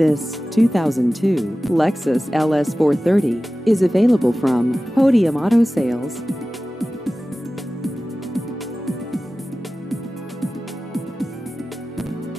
This 2002 Lexus LS 430 is available from Podium Auto Sales.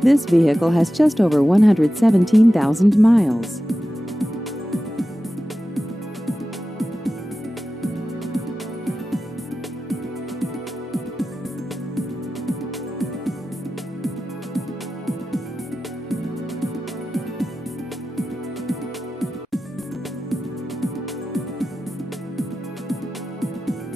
This vehicle has just over 117,000 miles.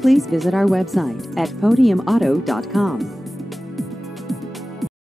Please visit our website at podiumauto.com.